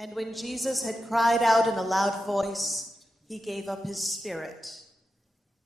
And when Jesus had cried out in a loud voice, he gave up his spirit.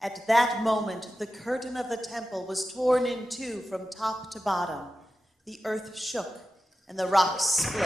At that moment, the curtain of the temple was torn in two from top to bottom. The earth shook and the rocks split.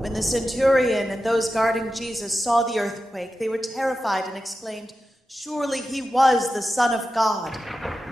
When the centurion and those guarding Jesus saw the earthquake, they were terrified and exclaimed, Surely he was the Son of God.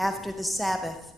After the Sabbath,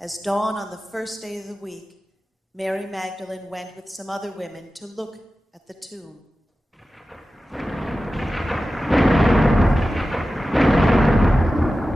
as dawn on the first day of the week, Mary Magdalene went with some other women to look at the tomb.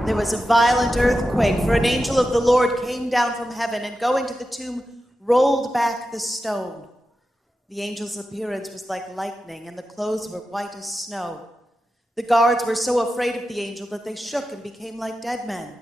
There was a violent earthquake, for an angel of the Lord came down from heaven and, going to the tomb, rolled back the stone. The angel's appearance was like lightning, and the clothes were white as snow. The guards were so afraid of the angel that they shook and became like dead men.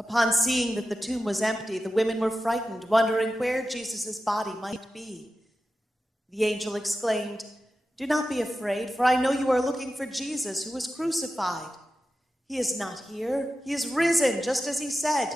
Upon seeing that the tomb was empty, the women were frightened, wondering where Jesus' body might be. The angel exclaimed, Do not be afraid, for I know you are looking for Jesus who was crucified. He is not here, he is risen, just as he said.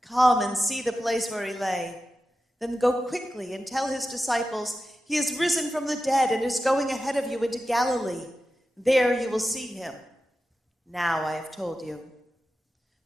Come and see the place where he lay. Then go quickly and tell his disciples, He is risen from the dead and is going ahead of you into Galilee. There you will see him. Now I have told you.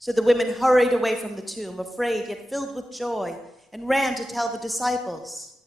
So the women hurried away from the tomb, afraid yet filled with joy, and ran to tell the disciples.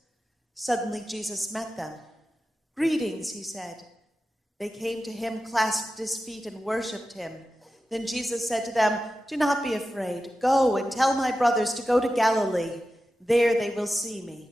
Suddenly Jesus met them. Greetings, he said. They came to him, clasped his feet, and worshipped him. Then Jesus said to them, Do not be afraid. Go and tell my brothers to go to Galilee. There they will see me.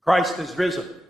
Christ is risen.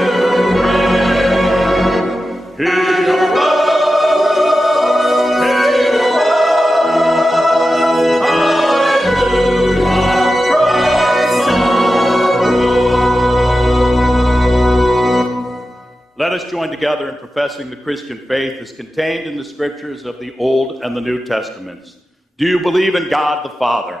Professing the Christian faith is contained in the scriptures of the Old and the New Testaments. Do you believe in God the Father?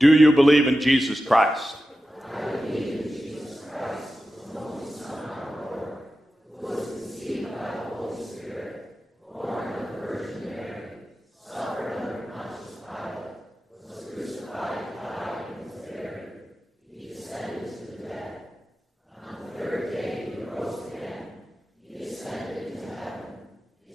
Do you believe in Jesus Christ?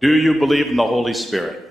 Do you believe in the Holy Spirit?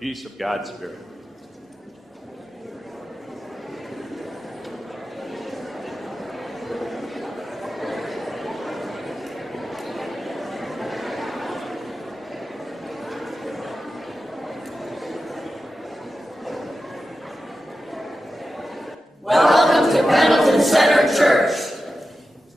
Peace of God's Spirit. Welcome to Pendleton Center Church.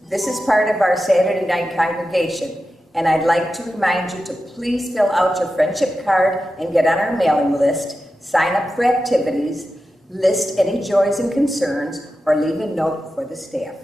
This is part of our Saturday night congregation and I'd like to remind you to please fill out your friendship card and get on our mailing list, sign up for activities, list any joys and concerns, or leave a note for the staff.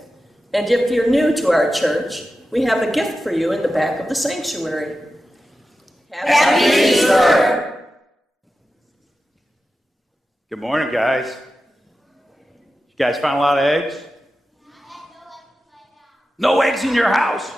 And if you're new to our church, we have a gift for you in the back of the sanctuary. Happy, Easter! Good morning, guys. You guys find a lot of eggs? No eggs in your house?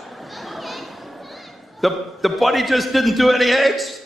The, the buddy just didn't do any eggs.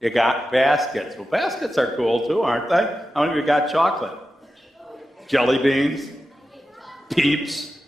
You got baskets. Well, baskets are cool too, aren't they? How many of you got chocolate? Jelly beans? Peeps?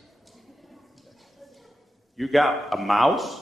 You got a mouse?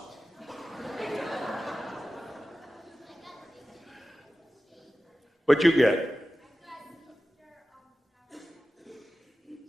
What'd you get?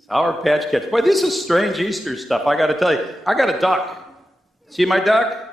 Sour Patch Kids. Boy, this is strange Easter stuff, I gotta tell you. I got a duck. See my duck?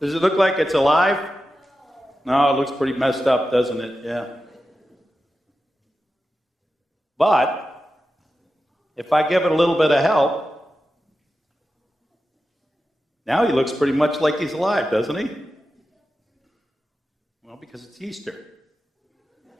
Does it look like it's alive? No, it looks pretty messed up, doesn't it? Yeah. But if I give it a little bit of help, now he looks pretty much like he's alive, doesn't he? Well, because it's Easter.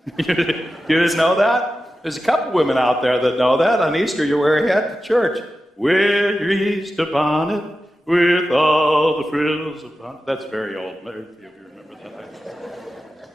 you didn't know that? There's a couple women out there that know that. On Easter, you wear a hat to church. Your Easter bonnet with all the frills upon. That's very old. If you remember that.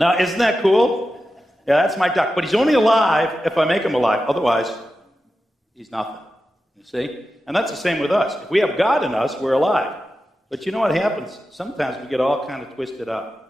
now, isn't that cool? Yeah, that's my duck. But he's only alive if I make him alive. Otherwise, he's nothing. You see? And that's the same with us. If we have God in us, we're alive. But you know what happens? Sometimes we get all kind of twisted up.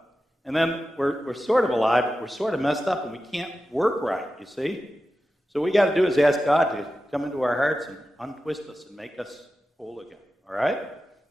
And then we're, we're sort of alive, but we're sort of messed up and we can't work right, you see? So what we got to do is ask God to come into our hearts and untwist us and make us whole again. All right?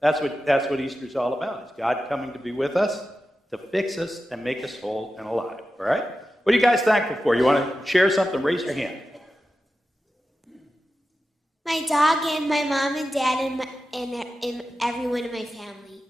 That's what, that's what Easter's all about. It's God coming to be with us, to fix us, and make us whole and alive. All right? What are you guys thankful for? You want to share something? Raise your hand. My dog and my mom and dad and, my, and, and everyone in my family.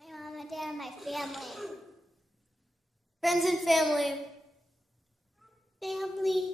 My mom and dad and my family. Friends and family. Family.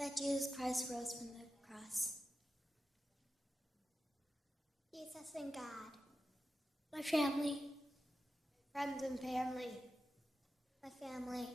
That Jesus Christ rose from the cross. Jesus and God. My family. Friends and family. My family.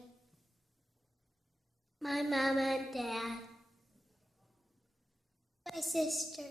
My mama and dad. My sister.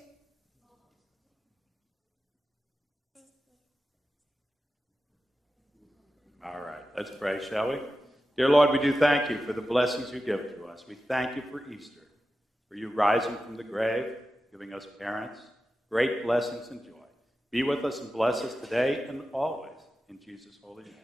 All right, let's pray, shall we? Dear Lord, we do thank you for the blessings you give to us. We thank you for Easter, for you rising from the grave, giving us parents great blessings and joy. Be with us and bless us today and always. In Jesus' holy name.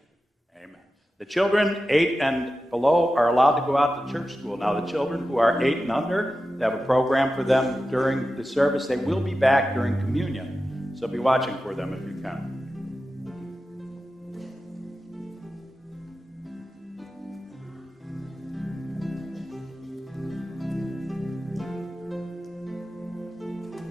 Amen. The children eight and below are allowed to go out to church school. Now, the children who are eight and under, they have a program for them during the service. They will be back during communion, so be watching for them if you can.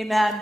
Amen.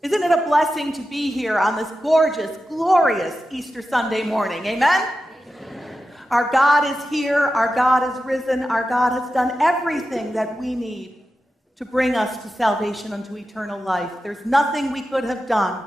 Isn't it a blessing to be here on this gorgeous, glorious Easter Sunday morning? Amen? Amen? Our God is here. Our God is risen. Our God has done everything that we need to bring us to salvation unto eternal life. There's nothing we could have done.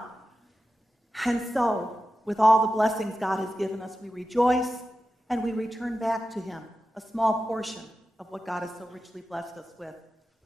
And so, with all the blessings God has given us, we rejoice and we return back to Him a small portion of what God has so richly blessed us with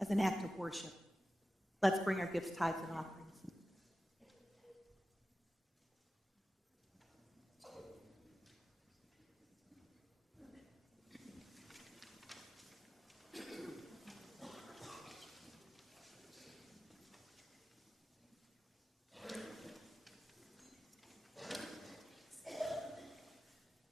as an act of worship. Let's bring our gifts, tithes, and offerings.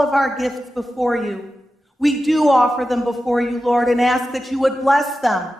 Of our gifts before you. We do offer them before you, Lord, and ask that you would bless them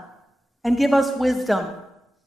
and give us wisdom,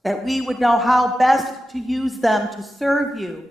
that we would know how best to use them to serve you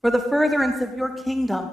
for the furtherance of your kingdom,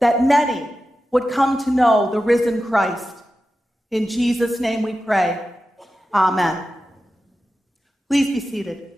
that many would come to know the risen Christ. In Jesus' name we pray. Amen. Please be seated.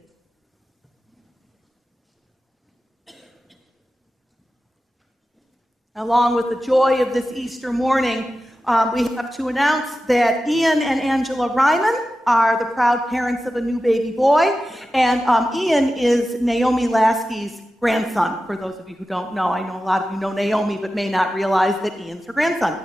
Along with the joy of this Easter morning, um, we have to announce that Ian and Angela Ryman are the proud parents of a new baby boy, and um, Ian is Naomi Lasky's grandson. For those of you who don't know, I know a lot of you know Naomi, but may not realize that Ian's her grandson.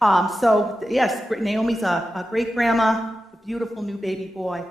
Um, so, yes, Naomi's a, a great grandma, a beautiful new baby boy.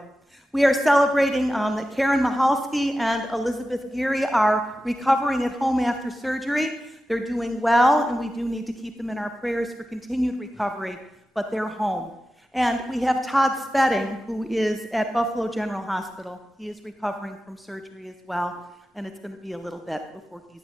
We are celebrating um, that Karen Mahalski and Elizabeth Geary are recovering at home after surgery. They're doing well, and we do need to keep them in our prayers for continued recovery, but they're home. And we have Todd Spedding, who is at Buffalo General Hospital. He is recovering from surgery as well, and it's going to be a little bit before he's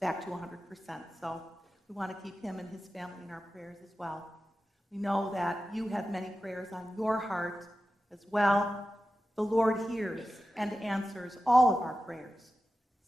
back to 100%. So we want to keep him and his family in our prayers as well. We know that you have many prayers on your heart as well. The Lord hears and answers all of our prayers.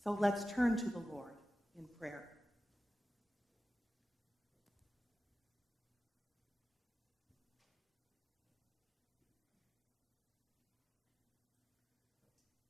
So let's turn to the Lord in prayer.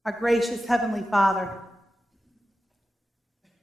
Our gracious Heavenly Father,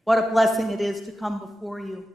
what a blessing it is to come before you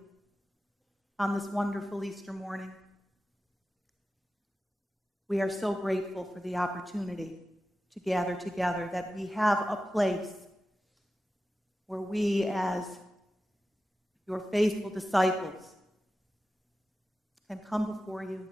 on this wonderful Easter morning. We are so grateful for the opportunity to gather together, that we have a place where we, as your faithful disciples, can come before you,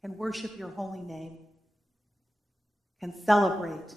can worship your holy name, can celebrate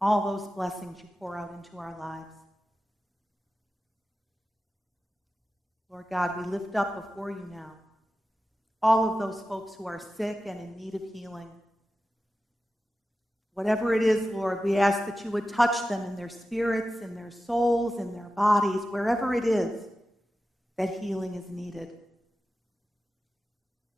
all those blessings you pour out into our lives. Lord God, we lift up before you now all of those folks who are sick and in need of healing. Whatever it is, Lord, we ask that you would touch them in their spirits, in their souls, in their bodies, wherever it is that healing is needed.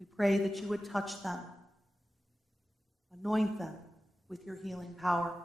We pray that you would touch them, anoint them with your healing power.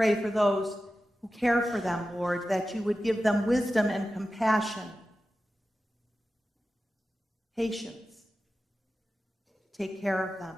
Pray for those who care for them, Lord, that you would give them wisdom and compassion, patience, take care of them.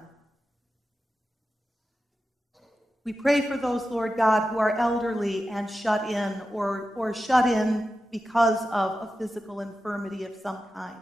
We pray for those, Lord God, who are elderly and shut in or, or shut in because of a physical infirmity of some kind.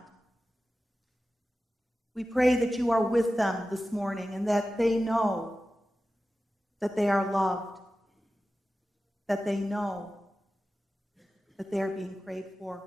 We pray that you are with them this morning and that they know that they are loved that they know that they're being prayed for.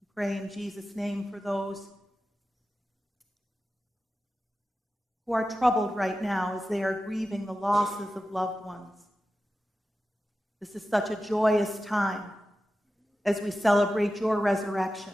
We pray in Jesus' name for those who are troubled right now as they are grieving the losses of loved ones. This is such a joyous time as we celebrate your resurrection.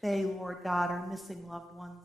They, Lord God, are missing loved ones.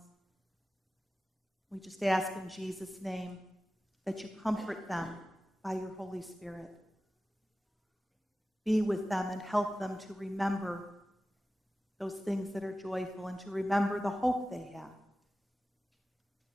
We just ask in Jesus' name that you comfort them by your Holy Spirit. Be with them and help them to remember those things that are joyful and to remember the hope they have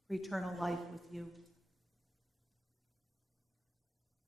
for eternal life with you.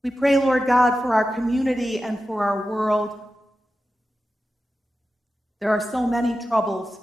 We pray, Lord God, for our community and for our world. There are so many troubles.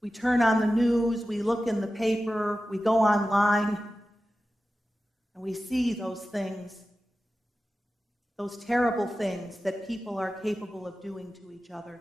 We turn on the news, we look in the paper, we go online and we see those things, those terrible things that people are capable of doing to each other.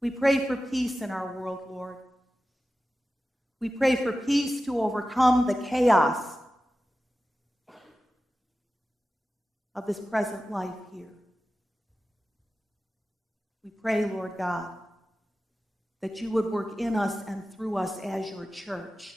We pray for peace in our world, Lord. We pray for peace to overcome the chaos of this present life here. We pray, Lord God, that you would work in us and through us as your church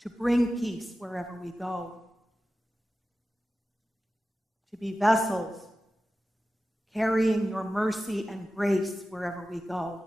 to bring peace wherever we go, to be vessels carrying your mercy and grace wherever we go.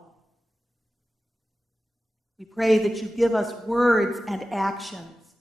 We pray that you give us words and actions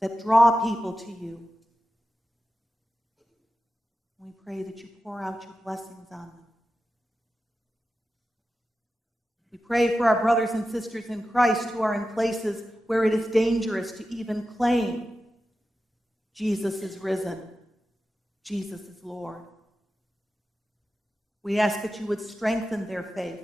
that draw people to you. We pray that you pour out your blessings on them. We pray for our brothers and sisters in Christ who are in places where it is dangerous to even claim Jesus is risen, Jesus is Lord. We ask that you would strengthen their faith,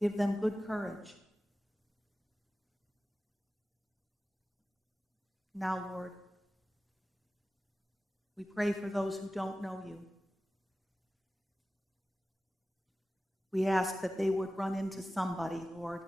give them good courage. Now, Lord, we pray for those who don't know you. We ask that they would run into somebody, Lord,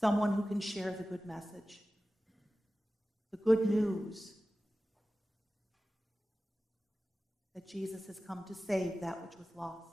someone who can share the good message, the good news that Jesus has come to save that which was lost.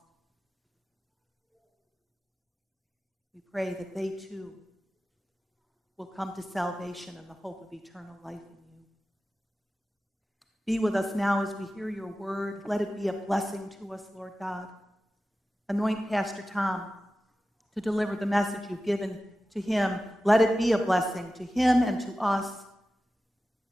We pray that they too will come to salvation and the hope of eternal life in you. Be with us now as we hear your word. Let it be a blessing to us, Lord God. Anoint Pastor Tom to deliver the message you've given to him. Let it be a blessing to him and to us.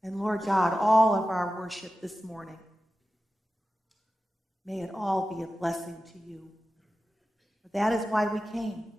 And Lord God, all of our worship this morning, may it all be a blessing to you. For that is why we came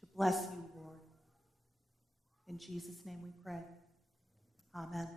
to bless you, Lord. In Jesus' name we pray. Amen.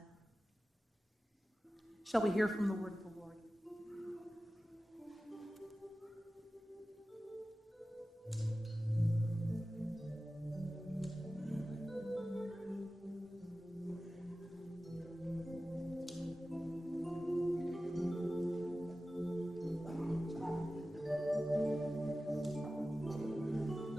Shall we hear from the word of the Lord?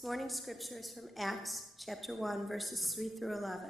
This morning's scripture is from Acts chapter 1, verses 3 through 11.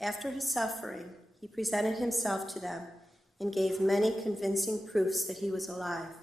After his suffering, he presented himself to them and gave many convincing proofs that he was alive.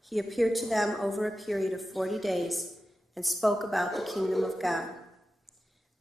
He appeared to them over a period of 40 days and spoke about the kingdom of God.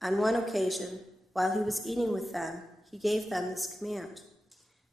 On one occasion, while he was eating with them, he gave them this command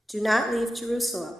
Do not leave Jerusalem,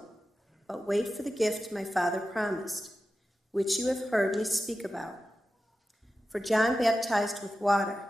but wait for the gift my father promised which you have heard me speak about. For John baptized with water,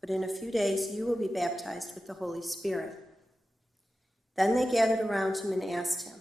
but in a few days you will be baptized with the Holy Spirit. Then they gathered around him and asked him,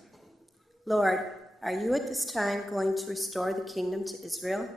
Lord, are you at this time going to restore the kingdom to Israel?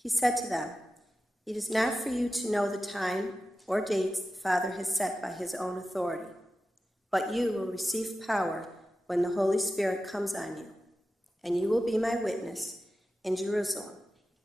He said to them, It is not for you to know the time or dates the Father has set by his own authority, but you will receive power when the Holy Spirit comes on you, and you will be my witness in Jerusalem,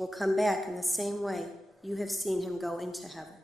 will come back in the same way you have seen him go into heaven.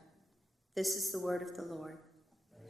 This is the word of the Lord.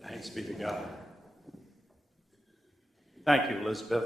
Thanks be to God. Thank you, Elizabeth.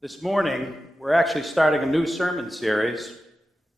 This morning, we're actually starting a new sermon series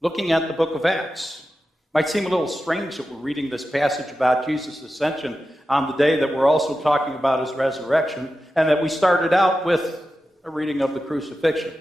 looking at the book of Acts. Might seem a little strange that we're reading this passage about Jesus' ascension on the day that we're also talking about his resurrection, and that we started out with a reading of the crucifixion.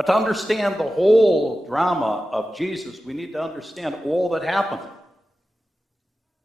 But to understand the whole drama of Jesus, we need to understand all that happened.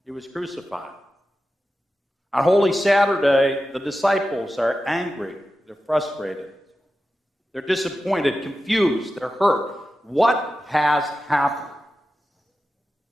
He was crucified. On Holy Saturday, the disciples are angry, they're frustrated, they're disappointed, confused, they're hurt. What has happened?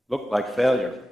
Looked like failure.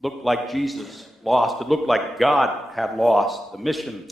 Looked like Jesus lost. It looked like God had lost. The mission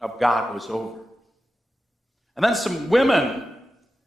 of God was over. And then some women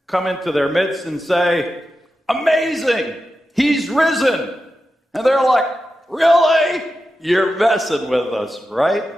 come into their midst and say, Amazing! He's risen! And they're like, Really? You're messing with us, right?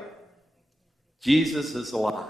Jesus is alive.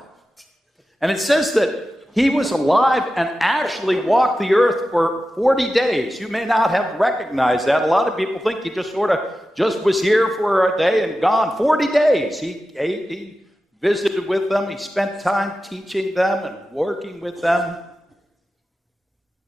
And it says that he was alive and actually walked the earth for 40 days. You may not have recognized that. A lot of people think he just sort of just was here for a day and gone. 40 days. He ate, he visited with them, he spent time teaching them and working with them.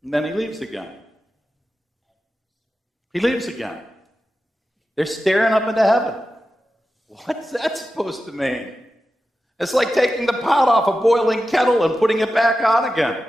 And then he leaves again. He leaves again. They're staring up into heaven. What's that supposed to mean? It's like taking the pot off a boiling kettle and putting it back on again.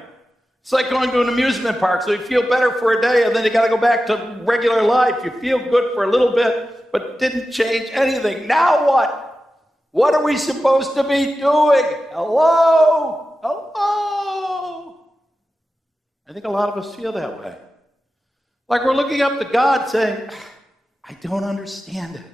It's like going to an amusement park, so you feel better for a day and then you got to go back to regular life. You feel good for a little bit, but didn't change anything. Now what? What are we supposed to be doing? Hello? Hello? I think a lot of us feel that way. Like we're looking up to God saying, I don't understand it.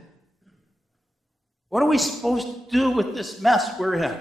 What are we supposed to do with this mess we're in?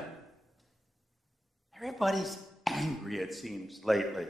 Everybody's angry, it seems, lately.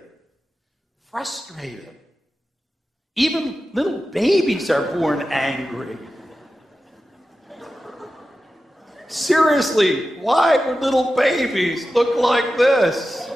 Frustrated. Even little babies are born angry. Seriously, why would little babies look like this?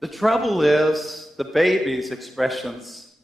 The trouble is, the babies' expressions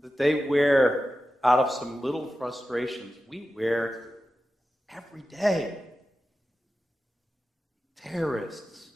that they wear out of some little frustrations, we wear every day. Terrorists,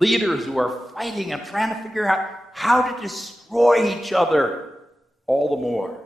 leaders who are fighting and trying to figure out how to destroy each other all the more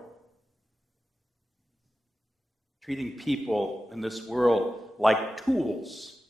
treating people in this world like tools,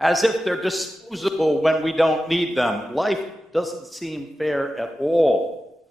as if they're disposable when we don't need them. Life doesn't seem fair at all.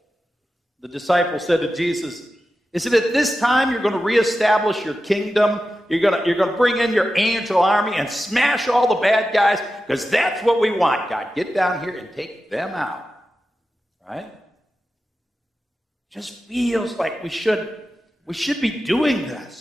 The disciples said to Jesus, Is it at this time you're going to reestablish your kingdom? You're going to, you're going to bring in your angel army and smash all the bad guys? Because that's what we want. God, get down here and take them out. Right? Just feels like we should, we should be doing this.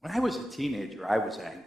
When I was a teenager, I was angry.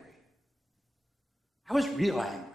I was real angry.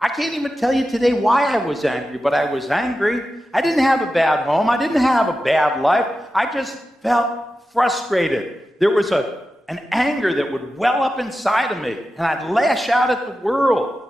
I can't even tell you today why I was angry, but I was angry. I didn't have a bad home. I didn't have a bad life. I just felt frustrated. There was a, an anger that would well up inside of me, and I'd lash out at the world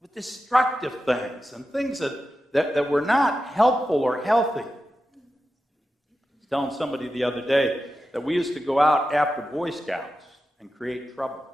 with destructive things and things that, that, that were not helpful or healthy. I was telling somebody the other day, that we used to go out after Boy Scouts and create trouble.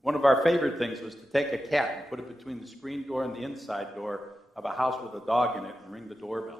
One of our favorite things was to take a cat and put it between the screen door and the inside door of a house with a dog in it and ring the doorbell.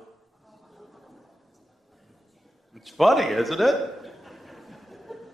It's funny, isn't it?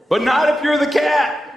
But not if you're the cat.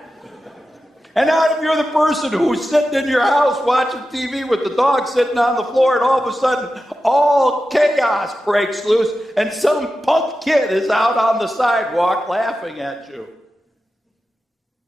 And not if you're the person who's sitting in your house watching TV with the dog sitting on the floor, and all of a sudden, all chaos breaks loose, and some punk kid is out on the sidewalk laughing at you.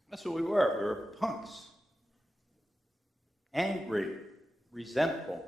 That's what we were. We were punks. Angry, resentful.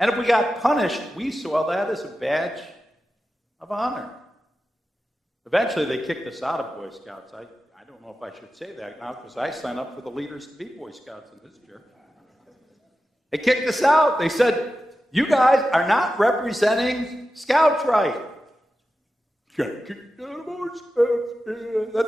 And if we got punished, we saw that as a badge of honor. Eventually, they kicked us out of Boy Scouts. I don't know if I should say that now because I signed up for the leaders to be Boy Scouts in this church. They kicked us out. They said, You guys are not representing Scouts right. That's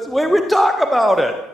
the way we talk about it.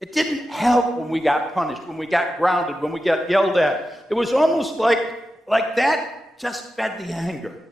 It didn't help when we got punished, when we got grounded, when we got yelled at. It was almost like, like that just fed the anger.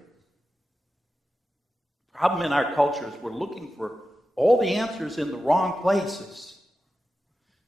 Problem in our culture is we're looking for all the answers in the wrong places.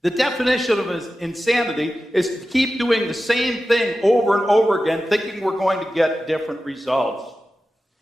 The definition of insanity is to keep doing the same thing over and over again, thinking we're going to get different results.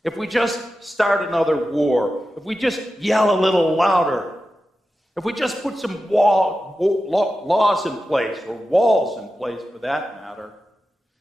If we just start another war, if we just yell a little louder, if we just put some wall, laws in place, or walls in place for that matter,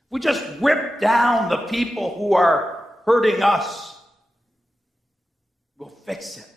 if we just rip down the people who are hurting us, we'll fix it.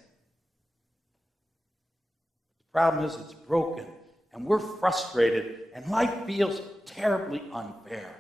Problem is, it's broken, and we're frustrated, and life feels terribly unfair.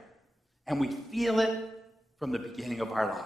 And we feel it from the beginning of our life.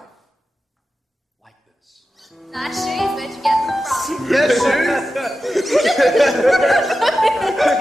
Like this. Not shoes, where'd you get them from? Yes, shoes.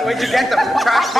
Where'd you get them? Trash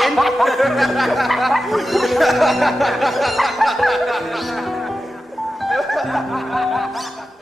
bin?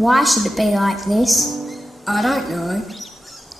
Why should it be like this? I don't know.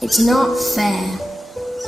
It's not fair.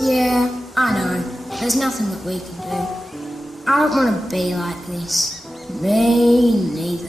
Yeah, I know. There's nothing that we can do. I don't want to be like this. Me neither.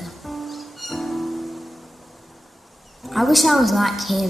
I wish I was like him.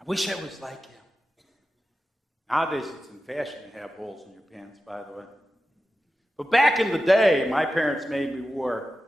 I wish I was like him. Nowadays, it's in fashion to have holes in your pants, by the way. But back in the day, my parents made me wear,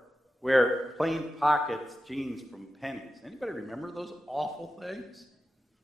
wear plain pockets jeans from Penney's. Anybody remember those awful things?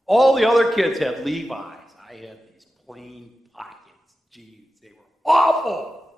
All the other kids had Levi's. I had these plain pockets jeans. They were awful.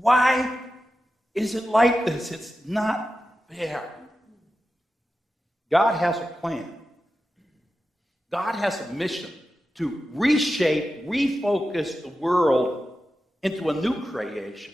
Why is it like this? It's not fair. God has a plan. God has a mission to reshape, refocus the world into a new creation.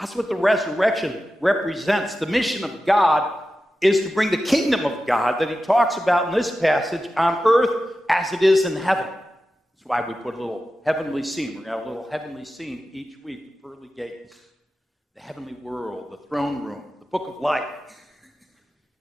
That's what the resurrection represents. The mission of God is to bring the kingdom of God that he talks about in this passage on earth as it is in heaven. That's why we put a little heavenly scene. We're going to have a little heavenly scene each week, the pearly gates, the heavenly world, the throne room, the book of life.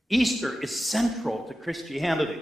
Easter is central to Christianity.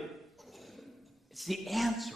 It's the answer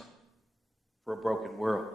for a broken world.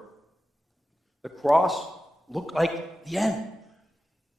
The cross looked like the end.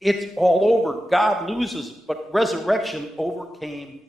It's all over. God loses, but resurrection overcame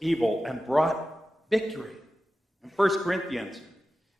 evil and brought victory. In 1 Corinthians,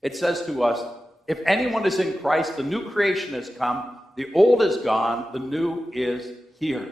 it says to us if anyone is in Christ, the new creation has come, the old is gone, the new is here.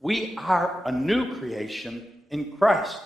We are a new creation in Christ.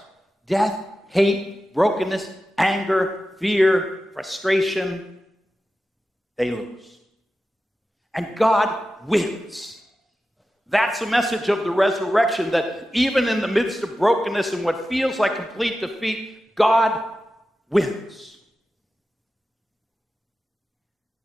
Death, hate, brokenness, anger, fear, frustration, they lose. And God wins. That's the message of the resurrection that even in the midst of brokenness and what feels like complete defeat, God wins.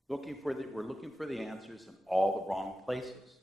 Looking for the, we're looking for the answers in all the wrong places.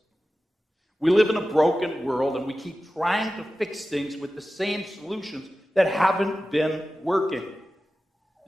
We live in a broken world and we keep trying to fix things with the same solutions that haven't been working.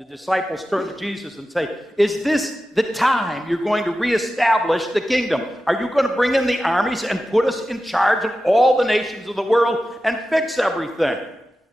The disciples turn to Jesus and say, Is this the time you're going to reestablish the kingdom? Are you going to bring in the armies and put us in charge of all the nations of the world and fix everything?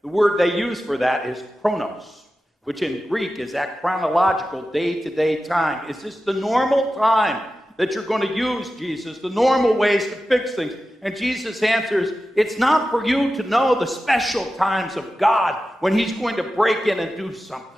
The word they use for that is chronos, which in Greek is that chronological day to day time. Is this the normal time that you're going to use, Jesus, the normal ways to fix things? And Jesus answers, It's not for you to know the special times of God when He's going to break in and do something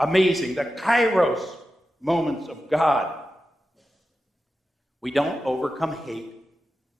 amazing, the kairos moments of God. We don't overcome hate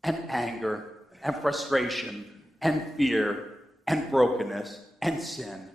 and anger and frustration and fear and brokenness and sin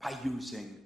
by using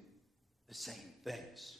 the same things.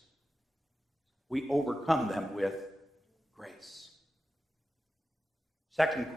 We overcome them with grace. Second,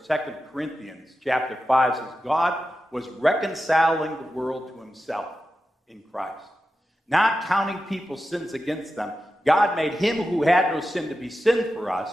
Second Corinthians chapter 5 says, God was reconciling the world to himself in Christ. Not counting people's sins against them. God made him who had no sin to be sin for us,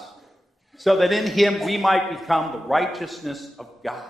so that in him we might become the righteousness of God.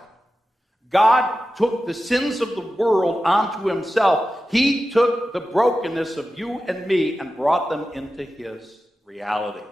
God took the sins of the world onto himself. He took the brokenness of you and me and brought them into his reality.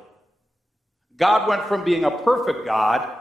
God went from being a perfect God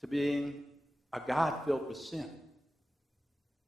to being a God filled with sin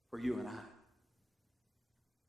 for you and I.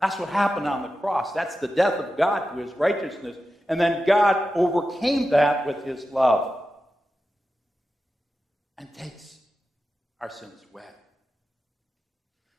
That's what happened on the cross. That's the death of God to his righteousness. And then God overcame that with his love and takes our sins away.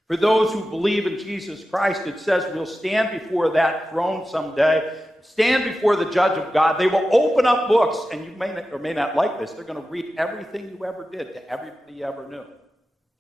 For those who believe in Jesus Christ, it says we'll stand before that throne someday, stand before the judge of God. They will open up books, and you may or may not like this. They're going to read everything you ever did to everybody you ever knew.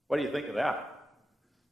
What do you think of that?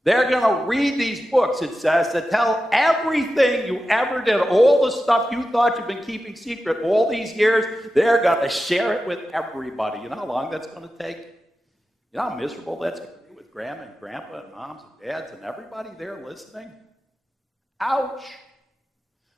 They're going to read these books, it says, to tell everything you ever did, all the stuff you thought you've been keeping secret all these years. They're going to share it with everybody. You know how long that's going to take? You know how miserable that's going to be with grandma and grandpa and moms and dads and everybody there listening? Ouch.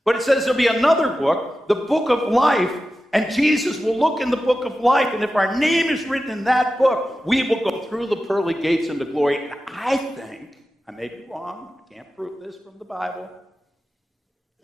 But it says there'll be another book, the book of life, and Jesus will look in the book of life, and if our name is written in that book, we will go through the pearly gates into glory. And I think, I may be wrong, I can't prove this from the Bible.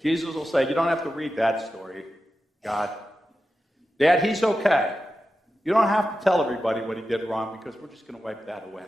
Jesus will say, You don't have to read that story, God. Dad, he's okay. You don't have to tell everybody what he did wrong because we're just going to wipe that away.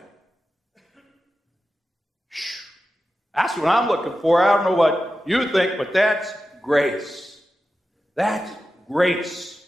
That's what I'm looking for. I don't know what you think, but that's grace. That's grace.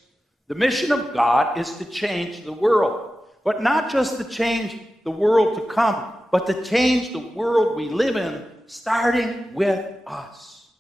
The mission of God is to change the world, but not just to change the world to come, but to change the world we live in, starting with us.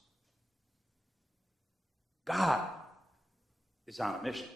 God is on a mission.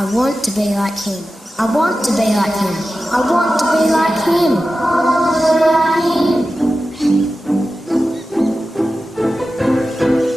I want to be like him. I want to be like him. I want to be like him.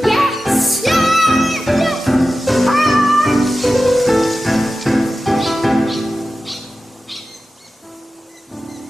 Yes!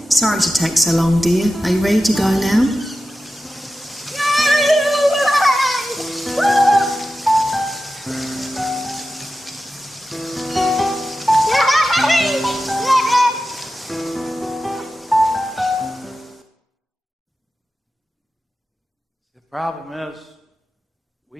Sorry to take so long, dear. Are you ready to go now?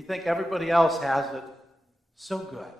We think everybody else has it so good.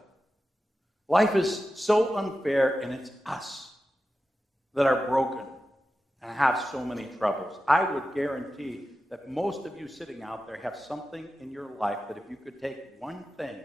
Life is so unfair, and it's us that are broken and have so many troubles. I would guarantee that most of you sitting out there have something in your life that if you could take one thing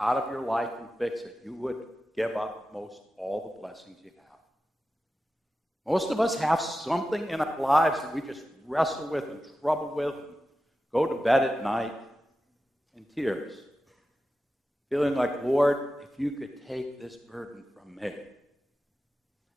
out of your life and fix it, you would give up most all the blessings you have. Most of us have something in our lives that we just wrestle with and trouble with, and go to bed at night in tears, feeling like, Lord, if you could take this burden from me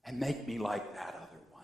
and make me like that other one.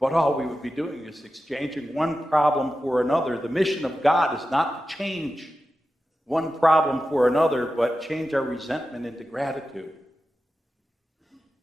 But all we would be doing is exchanging one problem for another. The mission of God is not to change one problem for another, but change our resentment into gratitude.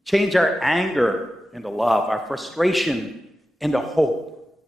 Change our anger into love, our frustration into hope,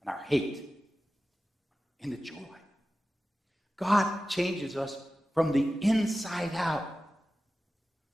and our hate into joy. God changes us from the inside out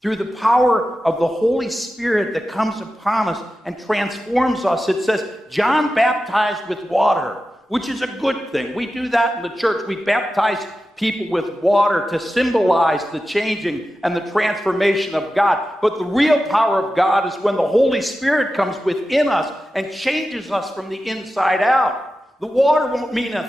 through the power of the Holy Spirit that comes upon us and transforms us. It says, John baptized with water, which is a good thing. We do that in the church. We baptize people with water to symbolize the changing and the transformation of God. But the real power of God is when the Holy Spirit comes within us and changes us from the inside out. The water won't mean a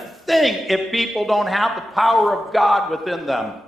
thing if people don't have the power of God within them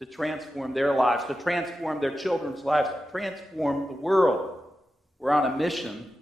to transform their lives, to transform their children's lives, to transform the world. We're on a mission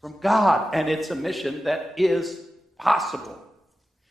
from God, and it's a mission that is possible.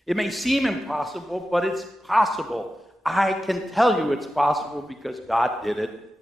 It may seem impossible, but it's possible. I can tell you it's possible because God did it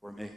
for me.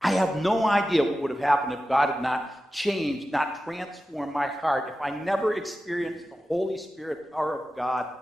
I have no idea what would have happened if God had not changed, not transform my heart, if I never experienced the Holy Spirit power of God.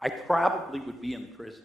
I probably would be in prison.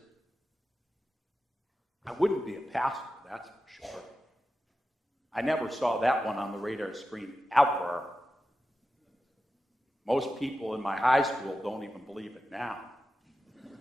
I wouldn't be a pastor, that's for sure. I never saw that one on the radar screen ever. Most people in my high school don't even believe it now.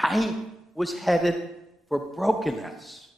I was headed for brokenness,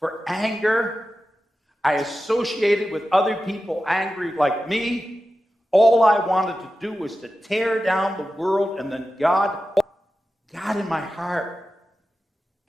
for anger. I associated with other people angry like me. All I wanted to do was to tear down the world and then God, God in my heart,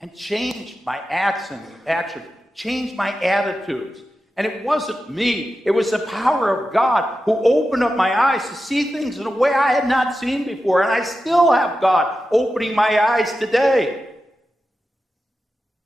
and change my acts and actions, change my attitudes. And it wasn't me, it was the power of God who opened up my eyes to see things in a way I had not seen before. And I still have God opening my eyes today.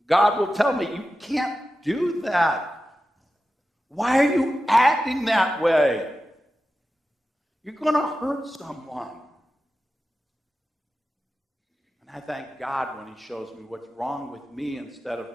God will tell me, You can't do that. Why are you acting that way? You're going to hurt someone. And I thank God when He shows me what's wrong with me instead of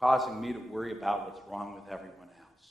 causing me to worry about what's wrong with everyone else.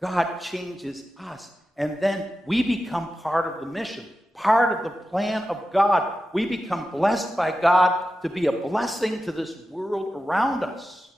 God changes us, and then we become part of the mission, part of the plan of God. We become blessed by God to be a blessing to this world around us.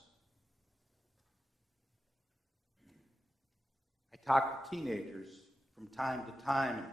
I talk to teenagers from time to time,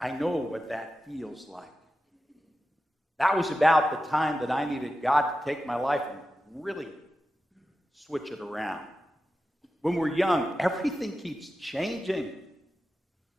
I know what that feels like. That was about the time that I needed God to take my life and really switch it around. When we're young, everything keeps changing.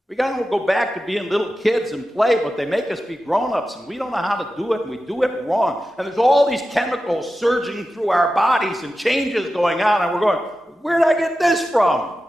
We got to go back to being little kids and play, but they make us be grown ups, and we don't know how to do it, and we do it wrong. And there's all these chemicals surging through our bodies and changes going on, and we're going, Where did I get this from?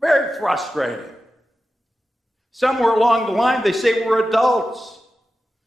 Very frustrating. Somewhere along the line, they say we're adults.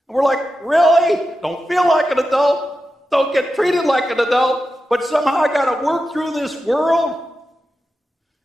And we're like, Really? Don't feel like an adult? don't get treated like an adult, but somehow I got to work through this world.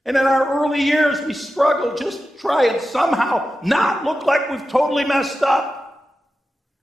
And in our early years, we struggle just to try and somehow not look like we've totally messed up.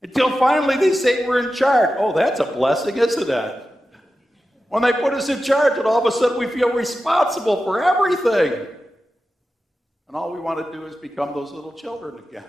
Until finally they say we're in charge. Oh, that's a blessing, isn't it? When they put us in charge, and all of a sudden we feel responsible for everything. And all we want to do is become those little children again.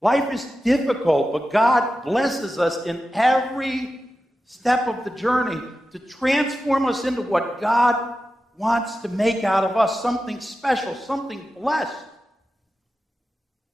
Life is difficult, but God blesses us in every step of the journey to transform us into what God wants to make out of us something special, something blessed.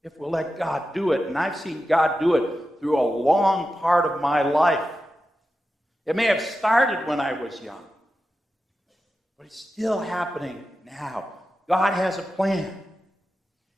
If we'll let God do it. And I've seen God do it through a long part of my life. It may have started when I was young, but it's still happening now. God has a plan,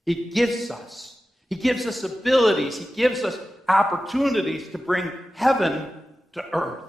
He gives us he gives us abilities, He gives us opportunities to bring heaven to earth.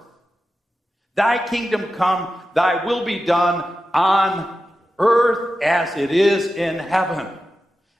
Thy kingdom come, thy will be done on earth as it is in heaven.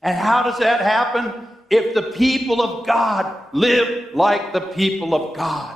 And how does that happen? If the people of God live like the people of God.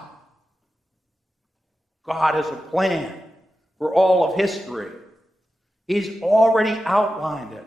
God has a plan for all of history. He's already outlined it.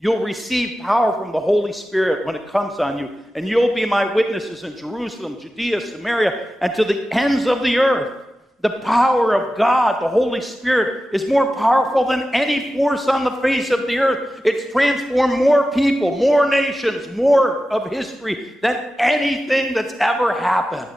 You'll receive power from the Holy Spirit when it comes on you, and you'll be my witnesses in Jerusalem, Judea, Samaria, and to the ends of the earth. The power of God, the Holy Spirit, is more powerful than any force on the face of the earth. It's transformed more people, more nations, more of history than anything that's ever happened.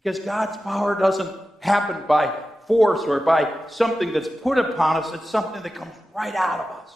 Because God's power doesn't happen by force or by something that's put upon us, it's something that comes right out of us.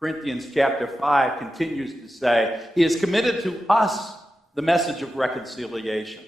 Corinthians chapter 5 continues to say, He has committed to us the message of reconciliation.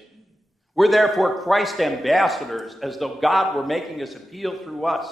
We're therefore Christ ambassadors, as though God were making his appeal through us.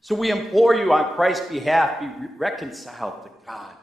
So we implore you on Christ's behalf, be reconciled to God.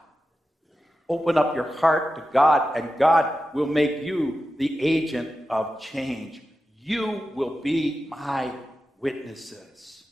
Open up your heart to God, and God will make you the agent of change. You will be my witnesses.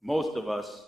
Most of us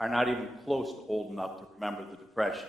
are not even close to old enough to remember the Depression.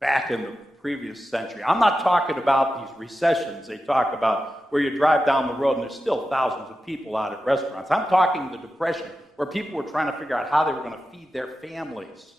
back in the previous century. I'm not talking about these recessions they talk about where you drive down the road and there's still thousands of people out at restaurants. I'm talking the Depression where people were trying to figure out how they were going to feed their families.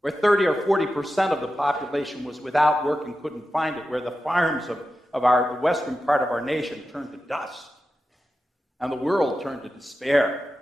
Where 30 or 40 percent of the population was without work and couldn't find it, where the farms of, of our, the western part of our nation turned to dust and the world turned to despair.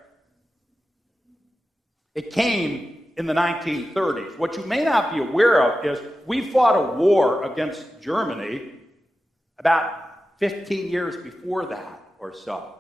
It came in the 1930s. What you may not be aware of is we fought a war against Germany about 15 years before that or so.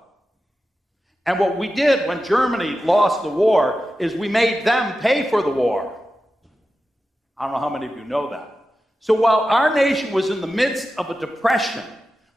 And what we did when Germany lost the war is we made them pay for the war. I don't know how many of you know that. So while our nation was in the midst of a depression,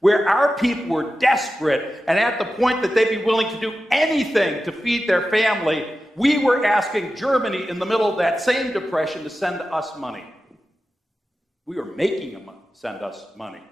where our people were desperate and at the point that they'd be willing to do anything to feed their family, we were asking Germany in the middle of that same depression to send us money. We were making them send us money.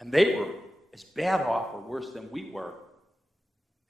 And they were as bad off or worse than we were.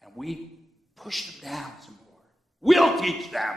And we pushed them down some more. We'll teach them.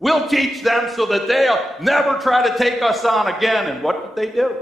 We'll teach them so that they'll never try to take us on again. And what did they do?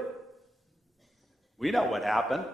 We know what happened.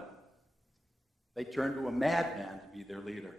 They turned to a madman to be their leader.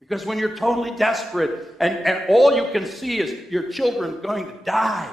Because when you're totally desperate and, and all you can see is your children going to die,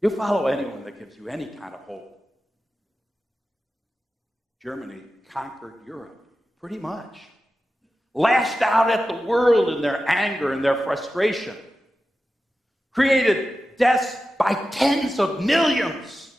you'll follow anyone that gives you any kind of hope. Germany conquered Europe, pretty much. Lashed out at the world in their anger and their frustration. Created deaths by tens of millions.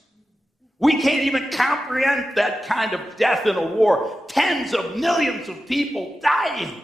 We can't even comprehend that kind of death in a war. Tens of millions of people dying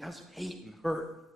of hate and hurt.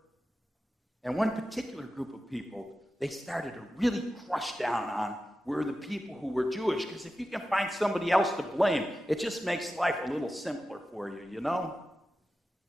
And one particular group of people they started to really crush down on were the people who were Jewish, because if you can find somebody else to blame, it just makes life a little simpler for you, you know?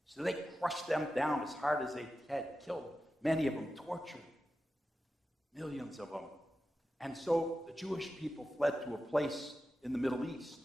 So they crushed them down as hard as they had, killed many of them, tortured millions of them. And so the Jewish people fled to a place in the Middle East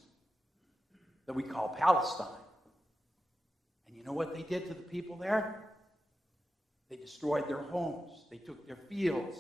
that we call Palestine. Know what they did to the people there? They destroyed their homes, they took their fields,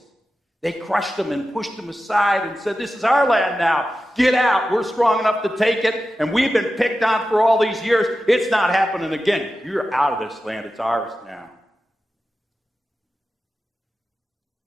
they crushed them and pushed them aside and said, This is our land now. Get out. We're strong enough to take it. And we've been picked on for all these years. It's not happening again. You're out of this land. It's ours now.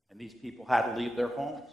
And these people had to leave their homes,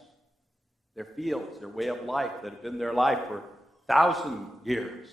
their fields, their way of life that had been their life for thousand years.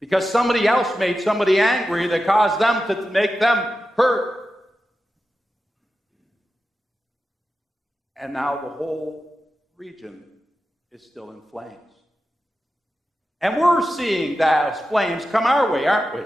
Because somebody else made somebody angry that caused them to make them hurt. And now the whole region is still in flames. And we're seeing those flames come our way, aren't we?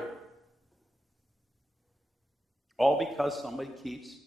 All because somebody keeps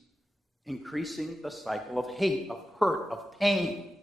increasing the cycle of hate, of hurt, of pain.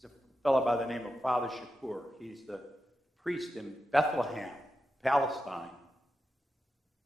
There's a fellow by the name of Father Chacour. He's the priest in Bethlehem, Palestine.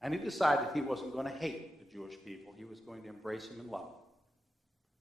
And he decided he wasn't going to hate the Jewish people, he was going to embrace them and love. them.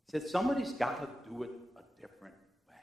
He said, Somebody's got to do it a different way.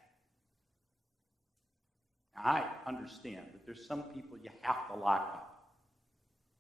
Now, I understand that there's some people you have to lock up.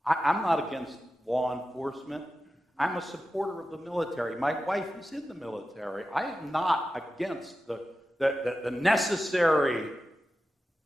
I, I'm not against law enforcement. I'm a supporter of the military. My wife is in the military. I am not against the, the, the, the necessary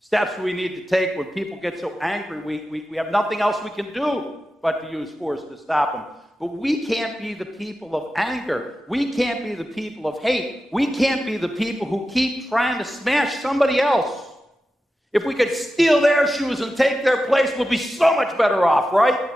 steps we need to take when people get so angry. We, we, we have nothing else we can do but to use force to stop them. But we can't be the people of anger. We can't be the people of hate. We can't be the people who keep trying to smash somebody else. If we could steal their shoes and take their place, we'll be so much better off, right?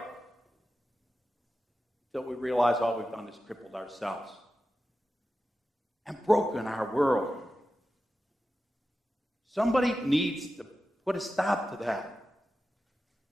Until we realize all we've done is crippled ourselves and broken our world. Somebody needs to put a stop to that.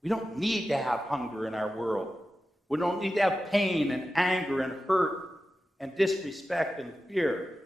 We don't need to have hunger in our world. We don't need to have pain and anger and hurt and disrespect and fear.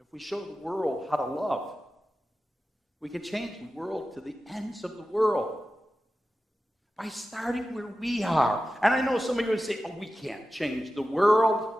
If we show the world how to love, we can change the world to the ends of the world by starting where we are. And I know some of you would say, oh, we can't change the world.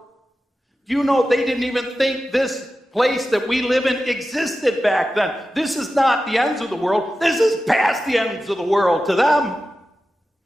Do you know they didn't even think this place that we live in existed back then? This is not the ends of the world, this is past the ends of the world to them.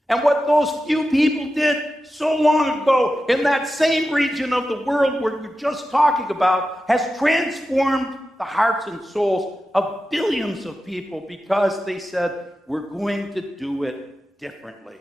And what those few people did so long ago in that same region of the world where we're just talking about has transformed the hearts and souls of billions of people because they said, we're going to do it differently.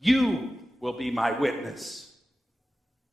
You will be my witness.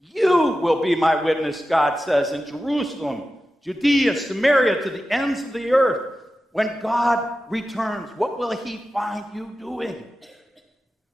You will be my witness, God says, in Jerusalem, Judea, Samaria, to the ends of the earth. When God returns, what will he find you doing?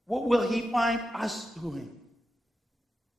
What will he find us doing?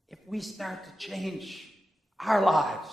If we start to change our lives,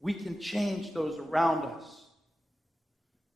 we can change those around us.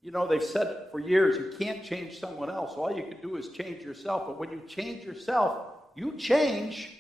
You know, they've said for years you can't change someone else. All you can do is change yourself. But when you change yourself, you change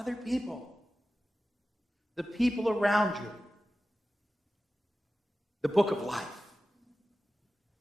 other people, the people around you. The book of life.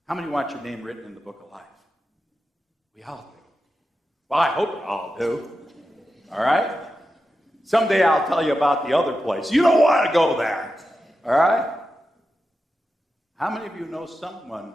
How many want your name written in the book of life? We all do. Well, I hope you all do. All right? Someday I'll tell you about the other place. You don't want to go there. All right? How many of you know someone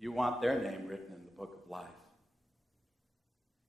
you want their name written in the book of life?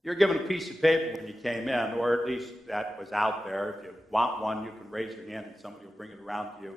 You're given a piece of paper when you came in, or at least that was out there. If you want one, you can raise your hand and somebody will bring it around to you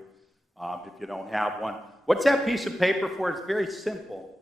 um, if you don't have one. What's that piece of paper for? It's very simple.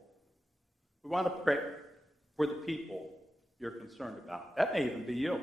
We want to pray for the people you're concerned about. That may even be you.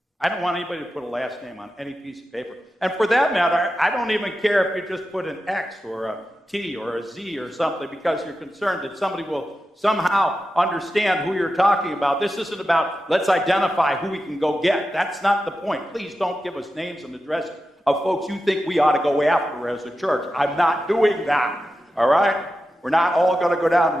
I don't want anybody to put a last name on any piece of paper. And for that matter, I don't even care if you just put an X or a T or a Z or something because you're concerned that somebody will somehow understand who you're talking about. This isn't about let's identify who we can go get. That's not the point. Please don't give us names and addresses of folks you think we ought to go after as a church. I'm not doing that. All right? We're not all going to go down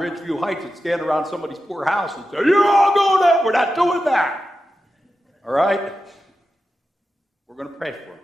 Ridgeview Heights and stand around somebody's poor house and say, You're all going there. We're not doing that. All right? We're going to pray for them.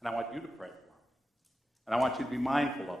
And I want you to pray for them. And I want you to be mindful of them.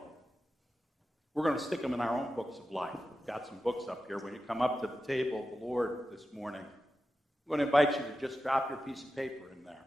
We're going to stick them in our own books of life. Got some books up here. When you come up to the table of the Lord this morning, I'm going to invite you to just drop your piece of paper in there.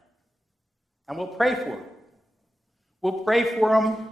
And we'll pray for them. We'll pray for them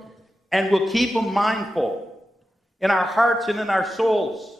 and we'll keep them mindful in our hearts and in our souls.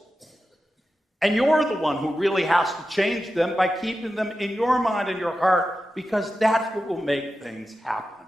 And you're the one who really has to change them by keeping them in your mind and your heart because that's what will make things happen.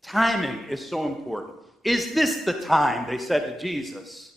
Timing is so important. Is this the time? They said to Jesus.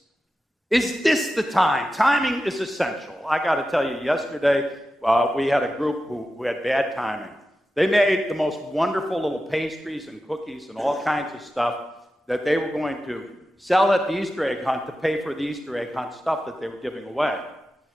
Is this the time? Timing is essential. I got to tell you, yesterday uh, we had a group who, who had bad timing. They made the most wonderful little pastries and cookies and all kinds of stuff that they were going to sell at the Easter egg hunt to pay for the Easter egg hunt stuff that they were giving away.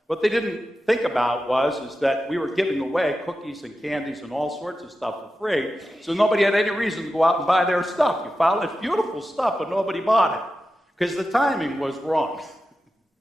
What they didn't think about was is that we were giving away cookies and candies and all sorts of stuff for free, so nobody had any reason to go out and buy their stuff. You follow? It's beautiful stuff, but nobody bought it because the timing was wrong.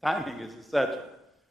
Timing is essential.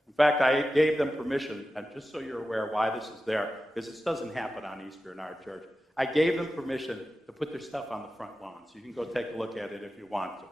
In fact, I gave them permission, and just so you're aware why this is there, because this doesn't happen on Easter in our church. I gave them permission to put their stuff on the front lawn, so you can go take a look at it if you want to.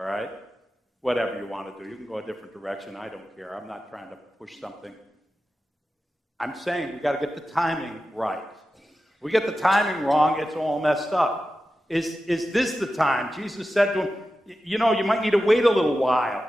All right? whatever you want to do. You can go a different direction. I don't care. I'm not trying to push something. I'm saying we got to get the timing right. We get the timing wrong, it's all messed up. Is, is this the time? Jesus said to him, You know, you might need to wait a little while.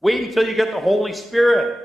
Wait until you get the Holy Spirit.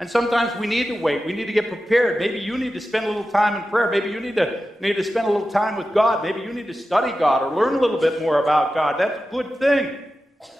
And sometimes we need to wait. We need to get prepared. Maybe you need to spend a little time in prayer. Maybe you need to, need to spend a little time with God. Maybe you need to study God or learn a little bit more about God. That's a good thing.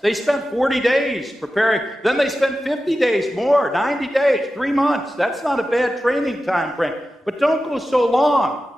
They spent 40 days preparing. Then they spent 50 days more, 90 days, three months. That's not a bad training time frame. But don't go so long.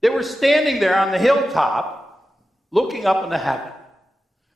They were standing there on the hilltop looking up into heaven.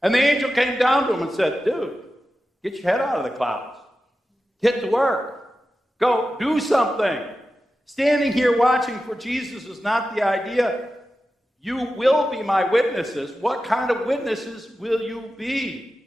And the angel came down to him and said, Dude, get your head out of the clouds. Get to work. Go do something. Standing here watching for Jesus is not the idea. You will be my witnesses. What kind of witnesses will you be?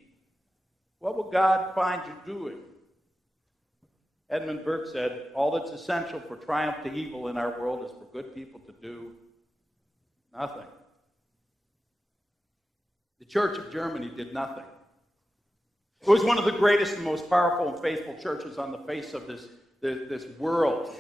What will God find you doing? Edmund Burke said, All that's essential for triumph to evil in our world is for good people to do nothing. The Church of Germany did nothing. It was one of the greatest and most powerful and faithful churches on the face of this, this world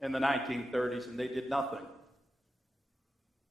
in the 1930s, and they did nothing.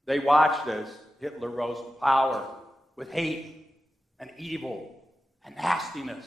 They watched as Hitler rose to power with hate and evil and nastiness.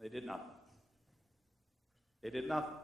They did nothing. They did nothing.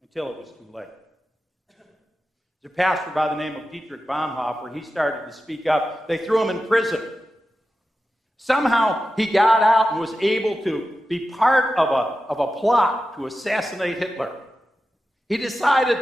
Until it was too late. There's a pastor by the name of Dietrich Bonhoeffer. He started to speak up. They threw him in prison. Somehow he got out and was able to be part of a, of a plot to assassinate Hitler. He decided,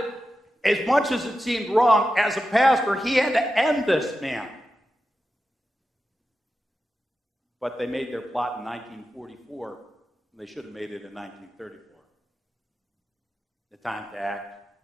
as much as it seemed wrong, as a pastor, he had to end this man. But they made their plot in 1944, and they should have made it in 1934. The time to act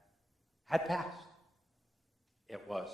had passed. It was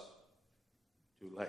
too late.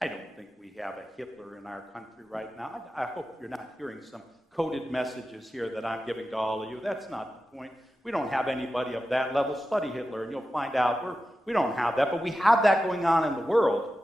I don't think we have a Hitler in our country right now. I, I, hope you're not hearing some coded messages here that I'm giving to all of you. That's not the point. We don't have anybody of that level. Study Hitler, and you'll find out we're, we don't have that, but we have that going on in the world.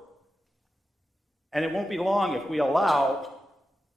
And it won't be long if we allow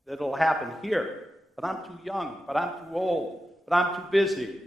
that it'll happen here. But I'm too young, but I'm too old, but I'm too busy.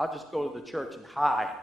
I'll just go to the church and hide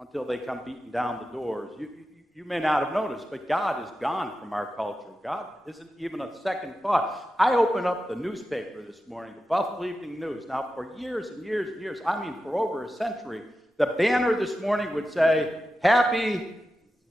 until they come beating down the doors. You, you, you, may not have noticed, but God is gone from our culture. God isn't even a second thought. I opened up the newspaper this morning, the Buffalo Evening News. Now, for years and years and years, I mean for over a century, the banner this morning would say, Happy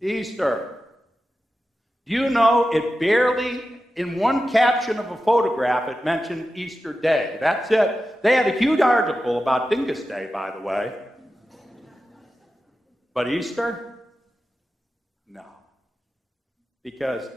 Easter. Do you know it barely, in one caption of a photograph, it mentioned Easter Day? That's it. They had a huge article about Dingus Day, by the way. But Easter? No. Because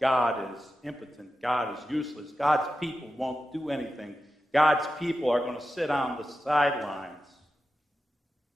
God is impotent, God is useless, God's people won't do anything. God's people are going to sit on the sidelines.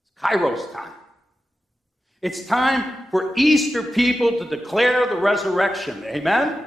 It's Kairos time. It's time for Easter people to declare the resurrection. Amen?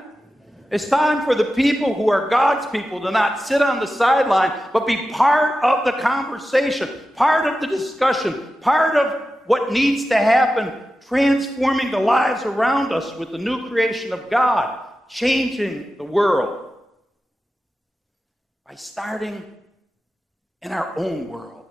It's time for the people who are God's people to not sit on the sideline, but be part of the conversation, part of the discussion, part of what needs to happen, transforming the lives around us with the new creation of God, changing the world by starting in our own world.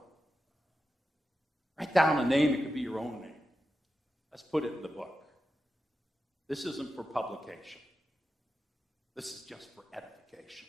Write down a name, it could be your own name. Let's put it in the book. This isn't for publication, this is just for edification.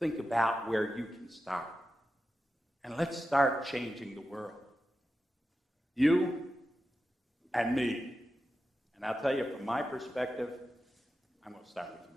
Think about where you can start. And let's start changing the world. You and me. And I'll tell you, from my perspective, I'm going to start with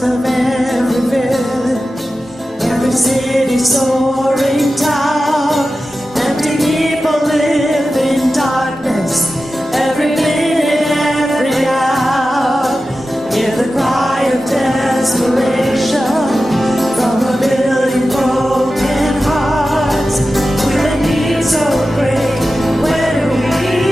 of every village, every city soaring tower,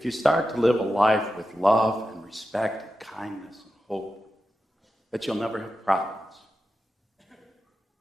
if you start to live a life with love and respect and kindness and hope, that you'll never have problems.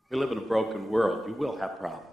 We live in a broken world. You will have problems.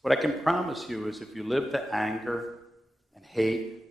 What I can promise you is if you live to anger and hate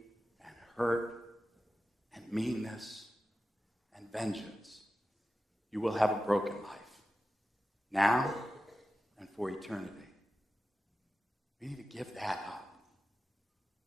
and hurt and meanness and vengeance, you will have a broken life now and for eternity. We need to give that up.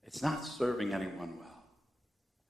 It's not serving anyone well,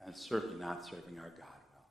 and it's certainly not serving our God well.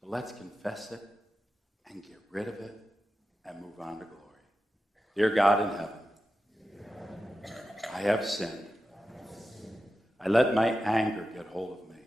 So let's confess it and get rid of it and move on to glory. Dear God in heaven, I have sinned. I let my anger get hold of me.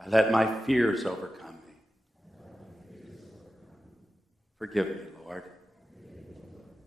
I let my fears overcome me. Forgive me, Lord.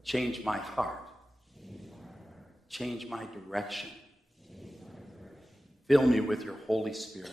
Change my heart. Change my direction. Fill me with your Holy Spirit.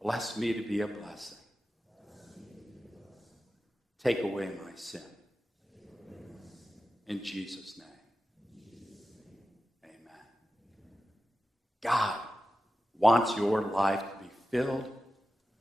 Bless me to be a blessing. Take away my sin. In Jesus' name. Amen. God wants your life to be filled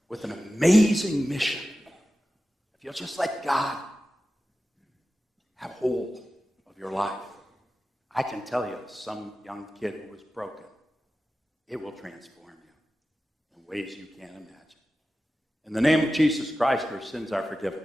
with an amazing mission. If you'll just let God have hold your life, I can tell you, some young kid who was broken, it will transform you in ways you can't imagine. In the name of Jesus Christ, your sins are forgiven.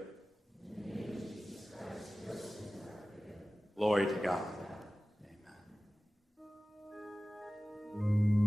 Glory to God. God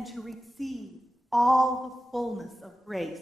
and to receive all the fullness of grace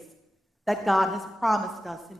that God has promised us. in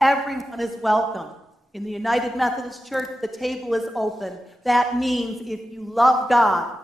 Everyone is welcome. In the United Methodist Church, the table is open. That means if you love God,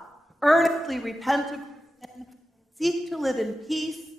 earnestly repent of sin, seek to live in peace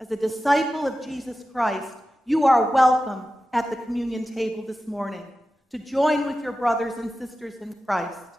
as a disciple of Jesus Christ, you are welcome at the communion table this morning to join with your brothers and sisters in Christ.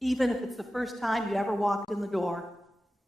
Even if it's the first time you ever walked in the door,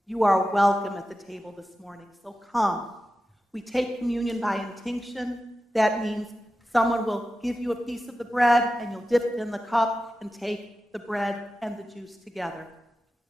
you are welcome at the table this morning. So come. We take communion by intinction. That means someone will give you a piece of the bread and you'll dip it in the cup and take the bread and the juice together.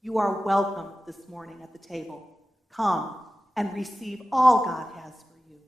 You are welcome this morning at the table. Come and receive all God has for you.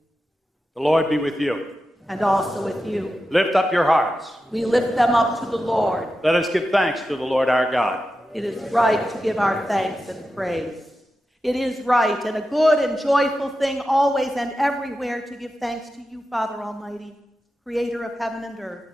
The Lord be with you. And also with you. Lift up your hearts. We lift them up to the Lord. Let us give thanks to the Lord our God. It is right to give our thanks and praise. It is right and a good and joyful thing always and everywhere to give thanks to you, Father Almighty, creator of heaven and earth.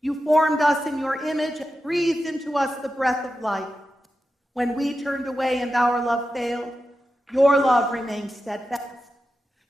You formed us in your image and breathed into us the breath of life. When we turned away and our love failed, your love remained steadfast.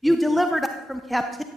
You delivered us from captivity,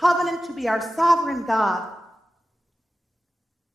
covenant to be our sovereign God.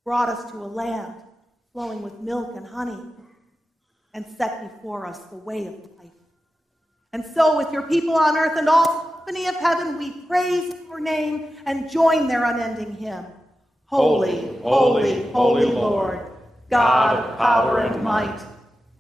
Brought us to a land flowing with milk and honey, and set before us the way of life. And so, with your people on earth and all company of heaven, we praise your name and join their unending hymn. Holy, holy, holy Lord, God of power and might,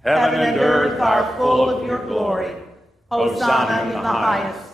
heaven and earth are full of your glory. Hosanna in the highest.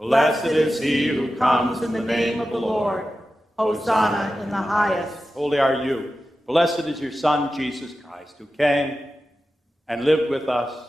Blessed is he who comes in the name of the Lord. Hosanna in the highest. Holy are you. Blessed is your Son, Jesus Christ, who came and lived with us,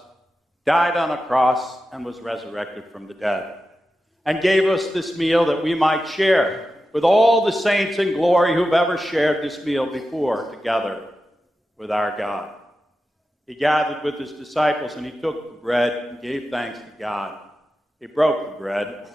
died on a cross, and was resurrected from the dead, and gave us this meal that we might share with all the saints in glory who've ever shared this meal before together with our God. He gathered with his disciples and he took the bread and gave thanks to God. He broke the bread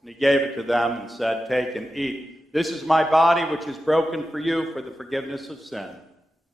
and he gave it to them and said, Take and eat. This is my body, which is broken for you for the forgiveness of sin.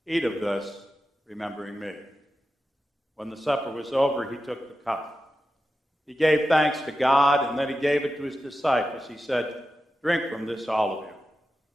Eat of this, remembering me. When the supper was over, he took the cup. He gave thanks to God, and then he gave it to his disciples. He said, Drink from this, all of you.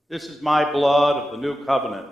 This is my blood of the new covenant,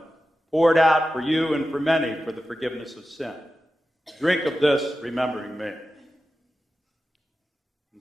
poured out for you and for many for the forgiveness of sin. Drink of this, remembering me.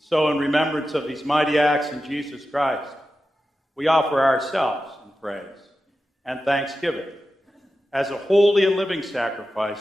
And so, in remembrance of these mighty acts in Jesus Christ, we offer ourselves in praise and thanksgiving as a holy and living sacrifice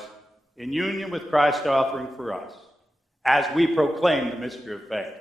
in union with Christ's offering for us as we proclaim the mystery of faith.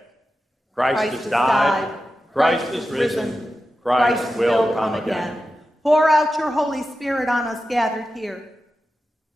Christ, Christ has died, died. Christ, Christ is is risen, risen. Christ, Christ will come come again. again. Pour out your Holy Spirit on us gathered here.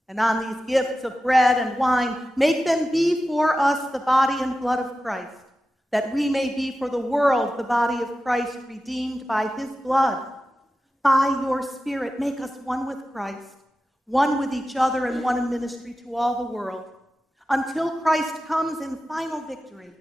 And on these gifts of bread and wine, make them be for us the body and blood of Christ, that we may be for the world the body of Christ redeemed by his blood. By your Spirit, make us one with Christ, one with each other, and one in ministry to all the world, until Christ comes in final victory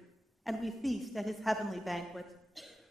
and we feast at his heavenly banquet.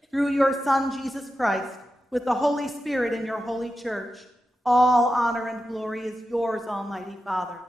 Through your Son, Jesus Christ, with the Holy Spirit in your holy church, all honor and glory is yours, Almighty Father,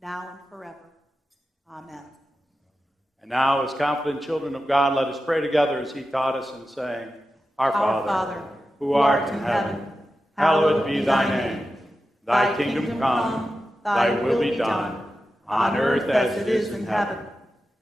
now and forever. Amen. And now, as confident children of God, let us pray together as he taught us in saying, Our, Our Father, Father, who art in heaven, hallowed be thy name. Thy kingdom come, thy will be done, on earth as it is in heaven.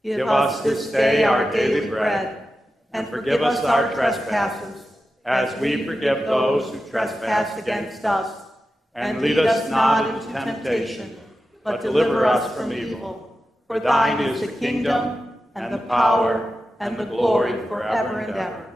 Give us this day our daily bread, and forgive us our trespasses, as we forgive those who trespass against us. And lead us not into temptation, but deliver us from evil. For thine is the kingdom, and the power, and the glory forever and ever.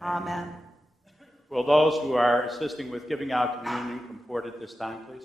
Amen. Will those who are assisting with giving out communion forward at this time, please?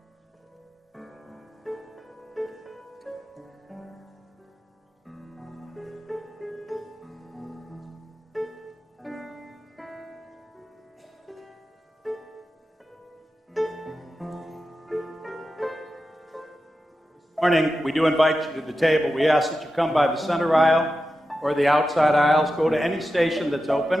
Morning, we do invite you to the table. We ask that you come by the center aisle or the outside aisles. Go to any station that's open.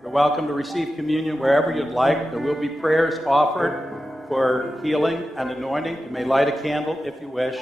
You're welcome to receive communion wherever you'd like. There will be prayers offered for healing and anointing. You may light a candle if you wish.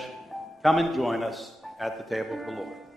Come and join us at the table of the Lord.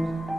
Amen.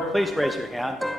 Please raise your hand.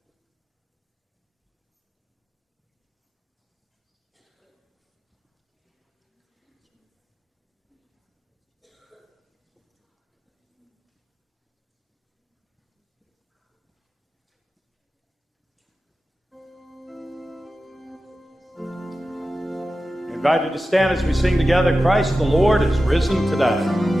Invited to stand as we sing together Christ the Lord is risen today.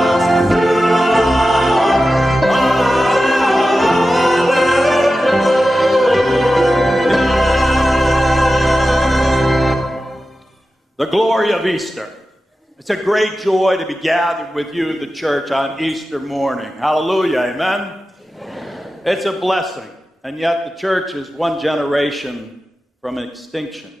Gathered with you, the church, on Easter morning. Hallelujah, amen? amen. It's a blessing. And yet, the church is one generation from extinction.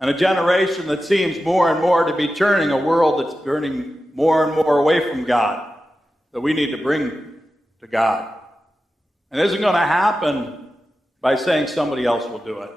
And a generation that seems more and more to be turning a world that's turning more and more away from God, that we need to bring to God. And it isn't going to happen by saying somebody else will do it.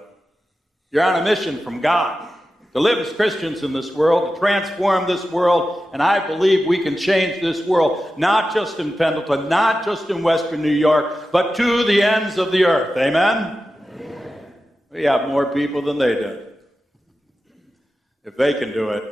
You're on a mission from God to live as Christians in this world, to transform this world, and I believe we can change this world, not just in Pendleton, not just in Western New York, but to the ends of the earth. Amen? Amen. We have more people than they do. If they can do it,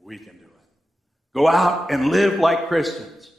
we can do it. Go out and live like Christians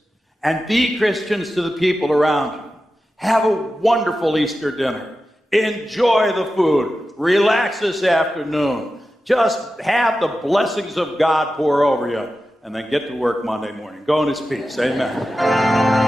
and be Christians to the people around you. Have a wonderful Easter dinner. Enjoy the food. Relax this afternoon. Just have the blessings of God pour over you and then get to work Monday morning. Go in His peace. Amen.